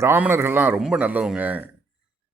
பிராமணர்கள்லாம் ரொம்ப நல்லவங்க.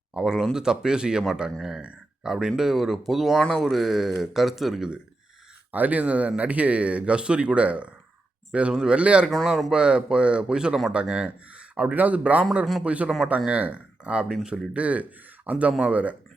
அவர்கள் வந்து தப்பே செய்ய மாட்டாங்க. அப்படின்ட்டு ஒரு பொதுவான ஒரு கருத்து இருக்குது. அதுலேயும் இந்த நடிகை கஸ்தூரி கூட பேச வந்து வெள்ளையாக இருக்கணும்லாம் ரொம்ப பொ- பொய் சொல்ல மாட்டாங்க. அப்படின்னா அது பிராமணர்களும் பொய் சொல்ல மாட்டாங்க. அப்படின்னு சொல்லிட்டு அந்த அம்மா வேறு.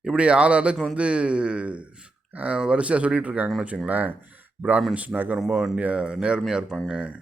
இப்படி ஆளாளுக்கு வந்து வரிசையாக சொல்லிகிட்டு இருக்காங்கன்னு வச்சுங்களேன். பிராமின்ஸ்னாக்க ரொம்ப நே நேர்மையாக இருப்பாங்க.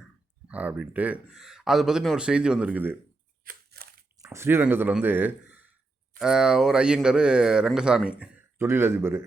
அப்படின்ட்டு அதை பற்றின ஒரு செய்தி வந்திருக்குது. ஸ்ரீரங்கத்தில் வந்து ஒரு ஐயங்கார் ரங்கசாமி தொழிலதிபர்.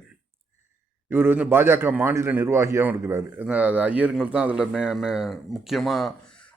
இவர் வந்து பாஜக மாநில நிர்வாகியாகவும் இருக்கிறார். இந்த அது ஐயருங்கள் தான் அதில் மே மே முக்கியமாக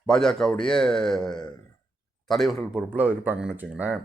பாஜகவுடைய தலைவர்கள் பொறுப்பில் இருப்பாங்கன்னு வச்சுங்களேன்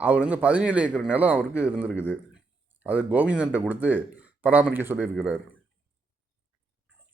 அவர் வந்து பதினேழு ஏக்கர் நிலம் அவருக்கு இருந்திருக்குது. அது கோவிந்தன்ட்ட கொடுத்து பராமரிக்க சொல்லியிருக்கிறார்.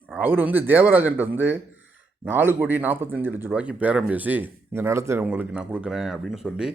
அவர் வந்து தேவராஜன்ட்ட வந்து நாலு கோடி நாற்பத்தஞ்சு லட்ச ரூபாய்க்கு பேரம் பேசி இந்த நிலத்தை உங்களுக்கு நான் கொடுக்குறேன் அப்படின்னு சொல்லி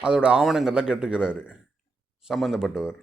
அதோட ஆவணங்கள்லாம் கேட்டுக்கிறாரு. சம்மந்தப்பட்டவர்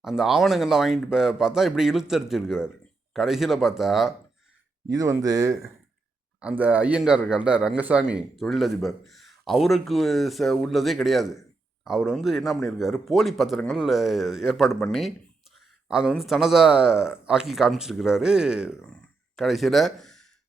அந்த ஆவணங்கள்லாம் வாங்கிட்டு பார்த்தா இப்படி இழுத்தடிச்சிருக்கிறார். கடைசியில் பார்த்தா இது வந்து அந்த ஐயங்கார் இருக்கார்ல ரங்கசாமி தொழிலதிபர். அவருக்கு ச உள்ளதே கிடையாது. அவர் வந்து என்ன பண்ணியிருக்காரு போலி பத்திரங்கள் ஏற்பாடு பண்ணி அதை வந்து தனதாக ஆக்கி காமிச்சிருக்கிறாரு. கடைசியில்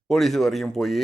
போலீஸ் வரையும் போய்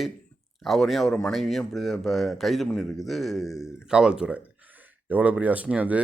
அவரையும் அவர் மனைவியும் இப்படி இப்போ கைது பண்ணியிருக்குது காவல்துறை. எவ்வளோ பெரிய அசிங்கம் அது.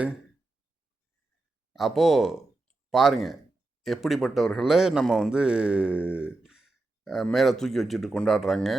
அப்போது பாருங்கள் எப்படிப்பட்டவர்களை நம்ம வந்து மேலே தூக்கி வச்சுட்டு கொண்டாடுறாங்க.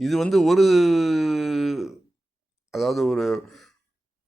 இது வந்து ஒரு அதாவது ஒரு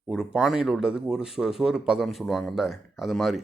ஒரு பானையில் உள்ளதுக்கு ஒரு சோ சோறு பதம்னு சொல்லுவாங்கள்ல அது மாதிரி.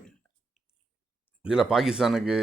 இதில் பாகிஸ்தானுக்கு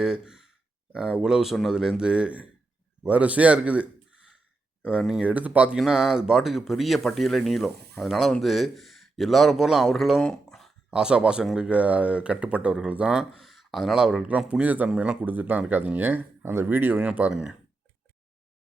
உழவு சொன்னதுலேருந்து வரிசையாக இருக்குது. நீங்கள் எடுத்து பார்த்தீங்கன்னா அது பாட்டுக்கு பெரிய பட்டியலே நீளம். அதனால் வந்து எல்லாரும் போலும் அவர்களும் ஆசாபாசங்களுக்கு கட்டுப்பட்டவர்கள் தான். அதனால் அவர்களுக்கெல்லாம் புனித தன்மையெல்லாம் கொடுத்துட்டுலாம் இருக்காதீங்க. அந்த வீடியோவையும் பாருங்கள்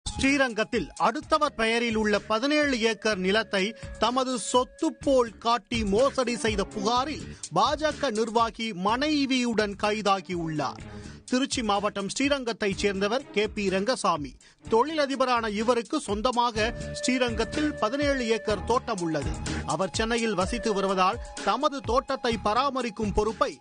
ஸ்ரீரங்கத்தில் அடுத்தவர் பெயரில் உள்ள பதினேழு ஏக்கர் நிலத்தை தமது சொத்து போல் காட்டி மோசடி செய்த புகாரில் பாஜக நிர்வாகி மனைவியுடன் கைதாகியுள்ளார். திருச்சி மாவட்டம் ஸ்ரீரங்கத்தைச் சேர்ந்தவர் கே பி ரங்கசாமி. தொழிலதிபரான இவருக்கு சொந்தமாக ஸ்ரீரங்கத்தில் பதினேழு ஏக்கர் தோட்டம் உள்ளது. அவர் சென்னையில் வசித்து வருவதால் தமது தோட்டத்தை பராமரிக்கும் பொறுப்பை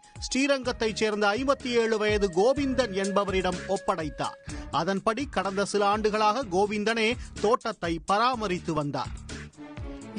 ஸ்ரீரங்கத்தைச் சேர்ந்த ஐம்பத்தி ஏழு வயது கோவிந்தன் என்பவரிடம் ஒப்படைத்தார். அதன்படி கடந்த சில ஆண்டுகளாக கோவிந்தனே தோட்டத்தை பராமரித்து வந்தார்.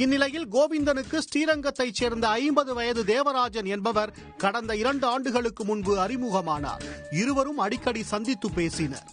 இந்நிலையில் கோவிந்தனுக்கு ஸ்ரீரங்கத்தைச் சேர்ந்த ஐம்பது வயது தேவராஜன் என்பவர் கடந்த இரண்டு ஆண்டுகளுக்கு முன்பு அறிமுகமானார். இருவரும் அடிக்கடி சந்தித்து பேசினர்.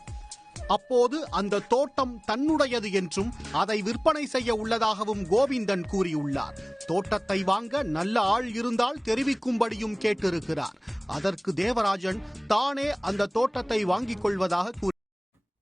அப்போது அந்த தோட்டம் தன்னுடையது என்றும் அதை விற்பனை செய்ய உள்ளதாகவும் கோவிந்தன் கூறியுள்ளார். தோட்டத்தை வாங்க நல்ல ஆள் இருந்தால் தெரிவிக்கும்படியும் கேட்டிருக்கிறார். அதற்கு தேவராஜன் தானே அந்த தோட்டத்தை வாங்கிக் கொள்வதாக கூறி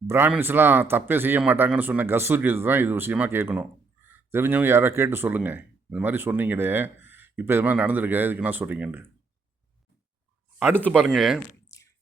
பிராமின்ஸ்லாம் தப்பே செய்ய மாட்டாங்கன்னு சொன்ன கஸ்தூரி தான் இது விஷயமா கேட்கணும். தெரிஞ்சவங்க யாராவது கேட்டு சொல்லுங்கள் இந்த மாதிரி சொன்னீங்களே இப்போ இது மாதிரி நடந்திருக்கு இதுக்கு என்ன சொல்கிறீங்கன்னு அடுத்து பாருங்கள்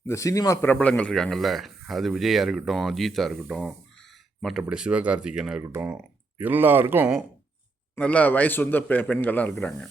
இந்த சினிமா பிரபலங்கள் இருக்காங்கல்ல அது விஜயாக இருக்கட்டும் அஜித்தா இருக்கட்டும் மற்றபடி சிவகார்த்திகேயனாக இருக்கட்டும் எல்லாருக்கும் நல்ல வயசு வந்த பெ பெண்கள்லாம் இருக்கிறாங்க.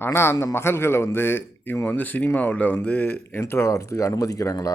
ஆனால் அந்த மகள்களை வந்து இவங்க வந்து சினிமாவில் வந்து என்ட்ரு ஆகிறதுக்கு அனுமதிக்கிறாங்களா?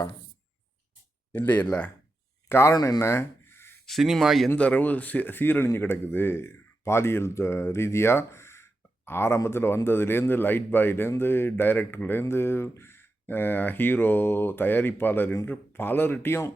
இல்லை இல்லை. காரணம் என்ன? சினிமா எந்த அளவு சீ சீரழிஞ்சு கிடக்குது? பாலியல் ரீதியாக ஆரம்பத்தில் வந்ததுலேருந்து லைட் பாய்லேருந்து டைரக்டர்லேருந்து ஹீரோ தயாரிப்பாளர் என்று பலர்கிட்டையும்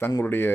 தங்களுடைய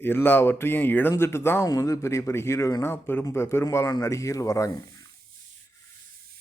எல்லாவற்றையும் இழந்துட்டு தான் அவங்க வந்து பெரிய பெரிய ஹீரோயினாக பெரும் பெரும்பாலான நடிகைகள் வராங்க.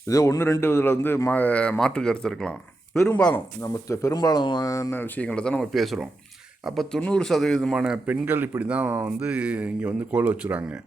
இதோ ஒன்று ரெண்டு இதில் வந்து மா மாற்று கருத்து இருக்கலாம். பெரும்பாலும் நம்ம பெரும்பாலான விஷயங்களை தான் நம்ம பேசுகிறோம் அப்போ தொண்ணூறு சதவீதமான பெண்கள் இப்படி தான் வந்து இங்கே வந்து கோல் வச்சுறாங்க.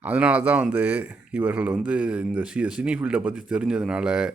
அதனால தான் வந்து இவர்கள் வந்து இந்த சி சினி ஃபீல்டை பற்றி தெரிஞ்சதுனால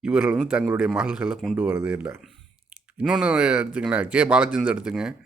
இவர்கள் வந்து தங்களுடைய மகள்களை கொண்டு வரதே இல்லை. இன்னொன்று எடுத்துங்களேன் கே. பாலச்சந்தர் எடுத்துங்க.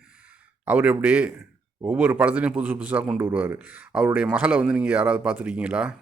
அவர் எப்படி ஒவ்வொரு படத்துலையும் புதுசு புதுசாக கொண்டு வருவார். அவருடைய மகளை வந்து நீங்கள் யாராவது பார்த்துருக்கீங்களா?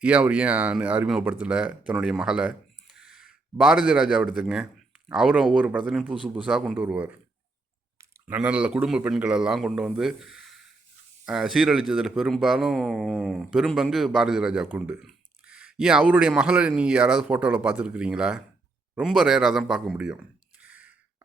ஏன் அவர் ஏன் அனு- அறிமுகப்படுத்தலை தன்னுடைய மகளை? பாரதி ராஜா எடுத்துங்க அவரும் ஒவ்வொரு படத்துலையும் புதுசு புதுசாக கொண்டு வருவார். நல்ல நல்ல குடும்ப பெண்களெல்லாம் கொண்டு வந்து சீரழித்ததில் பெரும்பாலும் பெரும்பங்கு பாரதி ராஜாவுக்கு உண்டு. ஏன் அவருடைய மகளை நீங்கள் யாராவது ஃபோட்டோவில் பார்த்துருக்குறீங்களா? ரொம்ப ரேராக தான் பார்க்க முடியும்.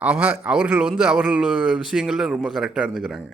அவ அவர்கள் வந்து அவர்கள் விஷயங்களில் ரொம்ப கரெக்டாக இருந்துக்கிறாங்க.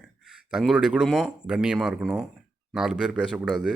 தங்களுடைய குடும்பம் கண்ணியமாக இருக்கணும். நாலு பேர் பேசக்கூடாது.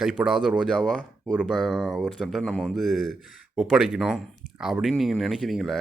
கைப்படாத ரோஜாவாக ஒரு ப ஒருத்தன்ட்ட நம்ம வந்து ஒப்படைக்கணும் அப்படின்னு நீங்கள் நினைக்கிறீங்களே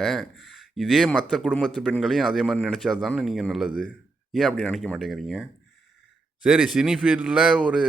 இதே மற்ற குடும்பத்து பெண்களையும் அதே மாதிரி நினச்சா தானே நீங்கள் நல்லது. ஏன் அப்படி நினைக்க மாட்டேங்கிறீங்க? சரி சினி ஃபீல்டில் ஒரு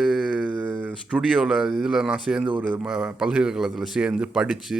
ஸ்டுடியோவில் இதில் நான் சேர்ந்து ஒரு ம பல்கலைக்கழகத்தில் சேர்ந்து படித்து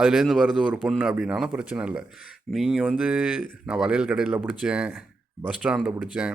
அதுலேருந்து வருது ஒரு பொண்ணு அப்படின்னாலும் பிரச்சனை இல்லை. நீங்கள் வந்து நான் வளையல் கடையில் பிடிச்சேன் பஸ் ஸ்டாண்டில் பிடிச்சேன்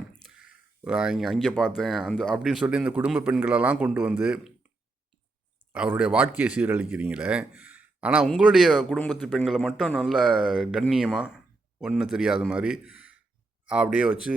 இங்கே அங்கே பார்த்தேன் அந்த அப்படின்னு சொல்லி இந்த குடும்ப பெண்களெல்லாம் கொண்டு வந்து அவருடைய வாழ்க்கையை சீரழிக்கிறீங்களே ஆனால் உங்களுடைய குடும்பத்து பெண்களை மட்டும் நல்ல கண்ணியமாக ஒன்று தெரியாத மாதிரி அப்படியே வச்சு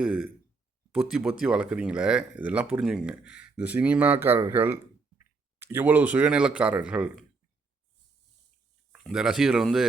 பொத்தி பொத்தி வளர்க்குறீங்களே இதெல்லாம் புரிஞ்சுங்க இந்த சினிமாக்காரர்கள் எவ்வளவு சுயநலக்காரர்கள். இந்த ரசிகர் வந்து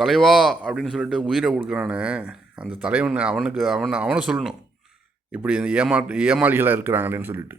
தலைவா அப்படின்னு சொல்லிட்டு உயிரை கொடுக்குறானே அந்த தலைவன் அவனுக்கு அவனை அவனை சொல்லணும். இப்படி இந்த ஏமா ஏமாளிகளாக இருக்கிறாங்களேன்னு சொல்லிட்டு.